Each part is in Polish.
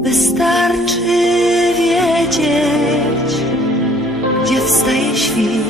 wystarczy wiedzieć, gdzie wstaje świt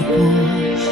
i pójść,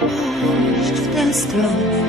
pójść w tę stronę.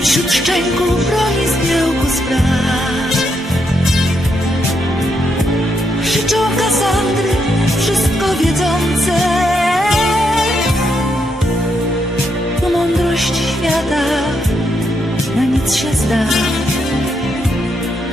Wśród szczęków broni z białku spraw Krzyczą Kasandry nic się zda.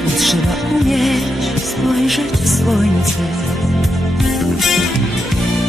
Tu trzeba umieć spojrzeć w słońce.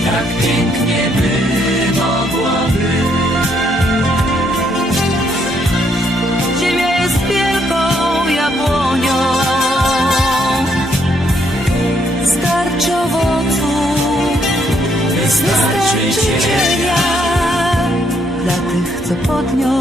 Tak pięknie by mogło być. Ziemia jest wielką jabłonią. Starczy owoców, wystarczy cienia dla tych, co pod nią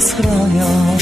schronią.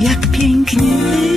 Jak pięknie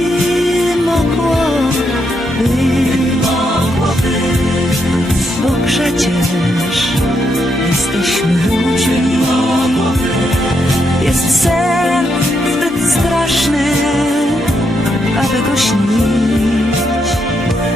śnić.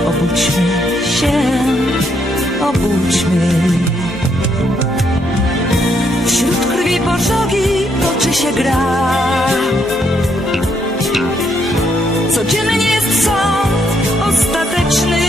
Obudźmy się, obudźmy. Wśród krwi pożogi toczy się gra. Codziennie jest sąd ostateczny.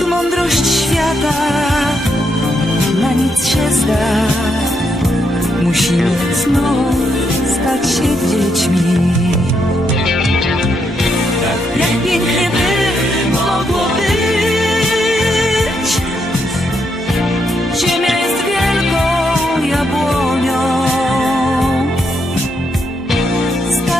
Tu mądrość świata na nic się zda. Musimy znów stać się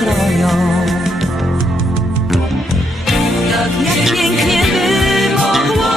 schronią. Jak pięknie by mogło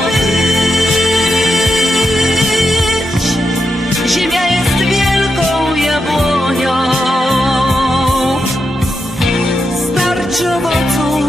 być. Ziemia jest wielką jabłonią. Starczy owoców,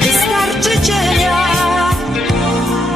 wystarczy cienia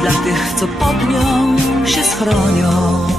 dla tych, co pod nią się schronią.